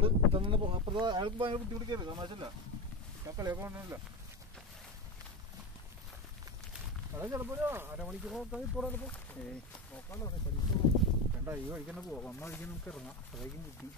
ഒരുപാട് തന്നെ അപ്പുറത്തെ അയാൾക്ക് ഭയങ്കര ബുദ്ധിമുട്ടിക്കരുത് തമാശല്ല ഞാൻ കളിയൊക്കെ അത് ചിലപ്പോ ഒരു അരമണിക്കൂർ നോക്കാൻ ഇപ്പോൾ നോക്കാമല്ലോ പരീക്ഷ വേണ്ട ഈ വഴിക്ക് തന്നെ പോവാം. വന്ന വഴിക്ക് നമുക്ക് ഇറങ്ങാം. അതായിരിക്കും ബുദ്ധി.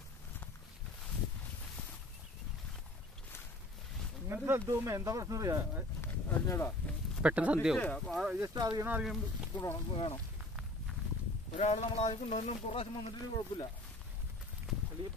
ഇങ്ങനത്തെ സ്ഥലത്ത് പോകുമ്പോ എന്താ പ്രശ്നം അറിയാ? അറിഞ്ഞടാ പെട്ടെന്ന് സന്ധ്യ ജസ്റ്റ് അറിയണം അറിയാൻ കൊണ്ടുപോകണം വേണം. ഒരാൾ നമ്മൾ ആദ്യം കൊണ്ടുവന്ന് പ്രാവശ്യം വന്നിട്ട് കുഴപ്പമില്ല. അല്ലെങ്കിൽ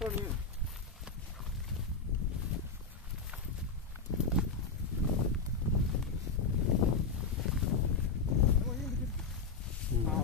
ആ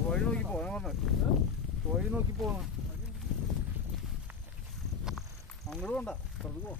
പോകാൻ പറഞ്ഞത് വഴി നോക്കി പോകണം അങ്ങോട്ട് പോണ്ട പുറത്ത് പോ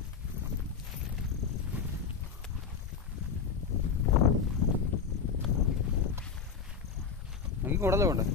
എനിക്ക് കൂടല്ലേ വേണ്ടേ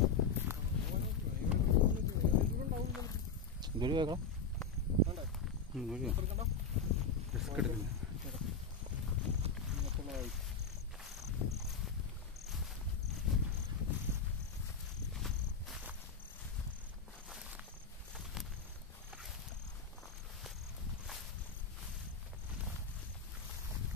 കേൾക്കാം റിസ്ക്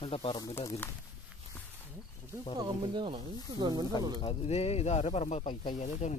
എന്താ പറമ്പിന്റെ അതിൽ അത് ഇത് ആരെ പറമ്പ കയ്യാതെ വെച്ചാൽ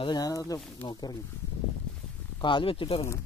അതെ ഞാനതിൽ നോക്കി ഇറങ്ങി കാൽ വെച്ചിട്ട് ഇറങ്ങണം.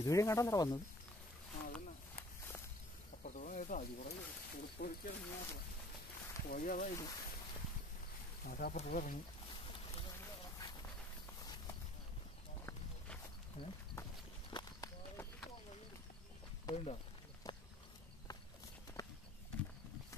ഇതുവഴി കണ്ടല്ലോ വന്നത്. അപ്പുറത്തോളം കേട്ടോ. അതിവിടെ കൂടെ ഇറങ്ങിയാ വഴി അതായിരുന്നു ആ അപ്പുറത്തോടെ ഇറങ്ങി പോയിണ്ടോ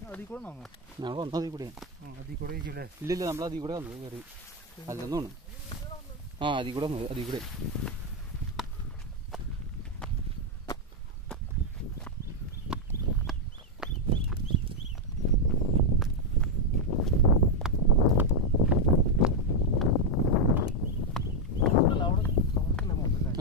അതിൽ കൂടെ നോങ്ങാം ഞങ്ങൾ വന്നത് അതിൽ കൂടെയാണ് അതിൽ കൂടെ ഇല്ലില്ല നമ്മൾ അതിൽ കൂടെ വന്നത് കയറി അല്ലെന്നാണ്. ആ അതി കൂടെ വന്നത് അതിൽ കൂടെ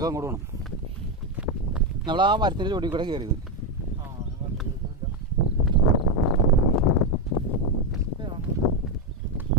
നമുക്ക് അങ്ങോട്ട് പോകണം നമ്മൾ ആ മരത്തിന്റെ ചോടി കൂടെ കയറിയത്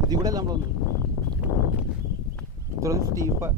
ഇതിൽ കൂടെ അല്ല നമ്മൾ വന്നത് ഇത്രയും സ്റ്റീപ്പ്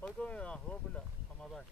പതുക്കെ കണ്ടല്ലേ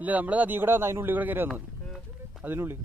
ഇല്ല നമ്മൾ അതീ കൂടെ വന്ന് അതിനുള്ളിൽ കൂടെ കയറി വന്നത് അതിനുള്ളിൽ.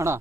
ആണോ?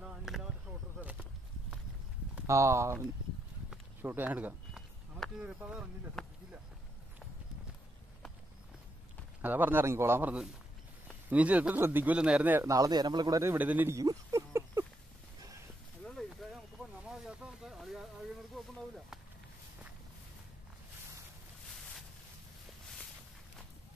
ആ ഷോട്ട് ഞാൻ എടുക്കാം. അതാ പറഞ്ഞിറങ്ങിക്കോളാൻ പറഞ്ഞത് ഇനി ചിലപ്പോൾ ശ്രദ്ധിക്കൂല. നേരെ നാളെ നേരം നമ്മളെ കൂടെ ഇവിടെ തന്നെ ഇരിക്കും.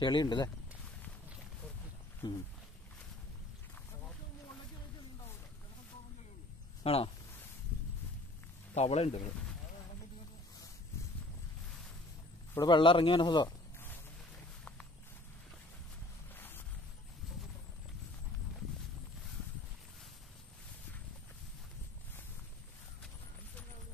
ചെളിയുണ്ട് അല്ലേ. ആണോ? തവളയുണ്ട് ഇവിടെ. ഇവിടെ വെള്ളം ഇറങ്ങി വന്ന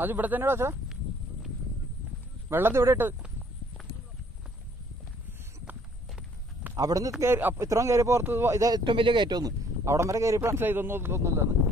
അത് ഇവിടെ തന്നെ ഇടാ വെള്ളത്തിൽ ഇവിടെ ഇട്ട് അവിടുന്ന് ഇത്രയും കയറി പുറത്ത് ഇത് ഏറ്റവും വലിയ കയറ്റമൊന്നും അവിടം വരെ കയറിയപ്പോൾ മനസ്സിലായി ഇതൊന്നും